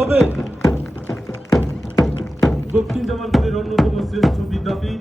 হবে। দক্ষিণ জামালপুরের অন্যতম শ্রেষ্ঠ বিদ্যাপীঠ,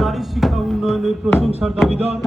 নারী শিক্ষা উন্নয়নের প্রশংসার দাবিদার,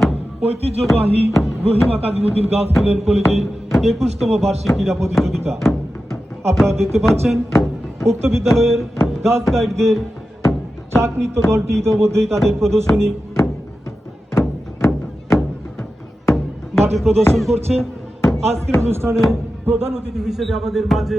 ঐতিহ্যবাহী রহিমা কাজিমুদ্দিন গার্লস স্কুল কলেজের একুশতম বার্ষিক ক্রীড়া প্রতিযোগিতা। আপনারা দেখতে পাচ্ছেন, উক্ত বিদ্যালয়ের গার্লস গাইডদের চাক নৃত্য দলটি ইতিমধ্যেই তাদের প্রদর্শনী মাঠে প্রদর্শন করছে। আজকের অনুষ্ঠানে প্রধান অতিথি হিসেবে আমাদের মাঝে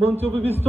মঞ্চ উপবিষ্ট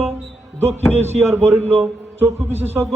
দক্ষিণ এশিয়ার বরেণ্য চক্ষু বিশেষজ্ঞ,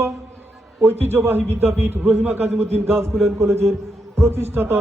ঐতিহ্যবাহী বিদ্যাপীঠ রহিমা কাজিমুদ্দিন গার্লস স্কুল কলেজের প্রতিষ্ঠাতা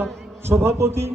সভাপতি,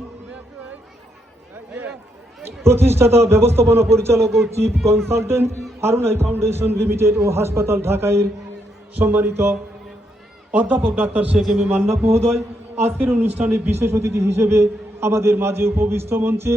প্রতিষ্ঠাতা, ব্যবস্থাপনা পরিচালক ও chief consultant Harunai foundation limited ও হাসপাতাল ঢাকায়ের সম্মানিত অধ্যাপক doctor Sheikh M A Mannan মহোদয়। আজকের অনুষ্ঠানে বিশেষ অতিথি হিসেবে আমাদের মাঝে উপবিষ্ট মঞ্চে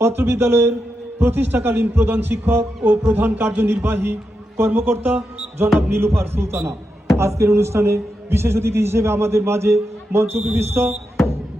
অত্র বিদ্যালয়ের প্রতিষ্ঠাকালীন প্রধান শিক্ষক ও প্রধান কার্যনির্বাহী কর্মকর্তা জনাব নীলুফার সুলতানা। আজকের অনুষ্ঠানে বিশেষ অতিথি হিসেবে আমাদের মাঝে মঞ্চ উপবিষ্ট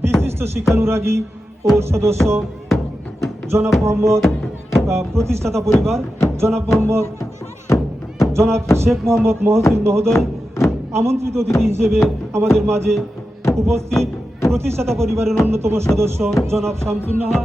বিশিষ্ট শিক্ষানুরাগী ও সদস্য জনাব মোহাম্মদ প্রতিষ্ঠাতা পরিবার, জনাব মোহাম্মদ, জনাব শেখ মোহাম্মদ মহসিন মহোদয়, আমন্ত্রিত অতিথি হিসেবে আমাদের মাঝে উপস্থিত প্রতিষ্ঠাতা পরিবারের অন্যতম সদস্য জনাব শামসুন্নাহা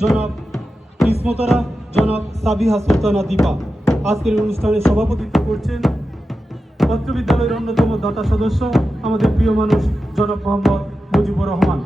জনাব ইসমতারা জনাব সাবিহা সুলতানা দীপা। আজকের অনুষ্ঠানে সভাপতিত্ব করছেন পত্র বিদ্যালয়ের অন্যতম দাতা সদস্য, আমাদের প্রিয় মানুষ জনক মোহাম্মদ মুজিবুর রহমান।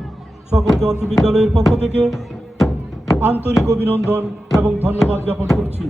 সকলকে অত্র বিদ্যালয়ের পক্ষ থেকে আন্তরিক অভিনন্দন এবং ধন্যবাদ জ্ঞাপন করছি।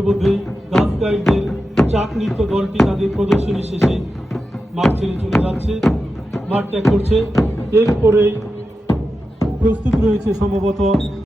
ইতিমধ্যেই গাছ গাইডদের চাক নৃত্য দলটি তাদের প্রদর্শনী শেষে মাঠ ছেড়ে চলে যাচ্ছে। মাঠ ত্যাগ করছে। এরপরেই প্রস্তুত রয়েছে সম্ভবত